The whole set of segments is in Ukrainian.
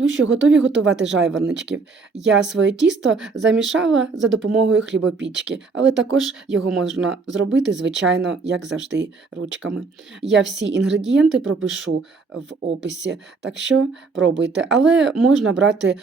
Ну що, готові готувати жайворничків. Я своє тісто замішала за допомогою хлібопічки, але також його можна зробити, звичайно, як завжди, ручками. Я всі інгредієнти пропишу в описі, так що пробуйте. Але можна брати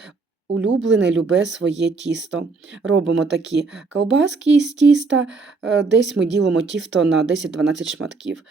улюблене, любе своє тісто. Робимо такі ковбаски з тіста, е, десь ми ділимо тісто на 10-12 шматків.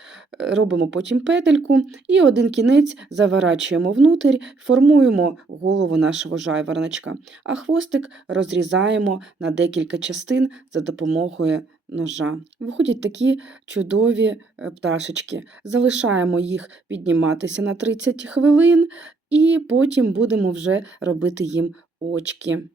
Е, Робимо потім петельку і один кінець заворачуємо внутрь, формуємо голову нашого жайвороночка, а хвостик розрізаємо на декілька частин за допомогою ножа. Виходять такі чудові е, пташечки. Залишаємо їх підніматися на 30 хвилин, і потім будемо вже робити їм очки.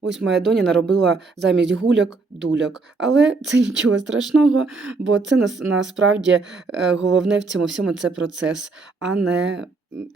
Ось моя доня наробила замість гуляк дуляк, але це нічого страшного, бо це нас, насправді е, головне в цьому всьому це процес, а не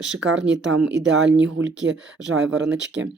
шикарні там ідеальні гульки жайвороночки.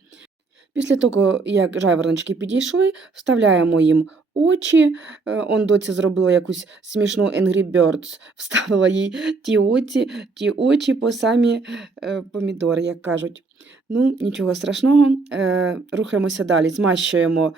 Після того, як жайвороночки підійшли, вставляємо їм очі. Е, Он доця зробила якусь смішну Angry Birds, вставила їй ті очі, ті очі по самі е, помідори, як кажуть. Ну, нічого страшного. Е, рухаємося далі. Змащуємо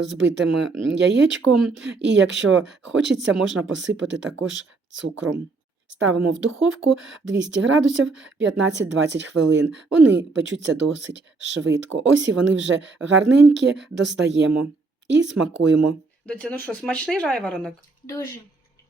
збитим яєчком, і якщо хочеться, можна посипати також цукром. Ставимо в духовку 200 градусів 15-20 хвилин. Вони печуться досить швидко. Ось і вони вже гарненькі, достаємо і смакуємо. Доця, ну що, смачний жайворонок? Дуже.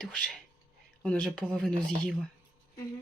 Дуже. Вона вже половину з'їла. Угу.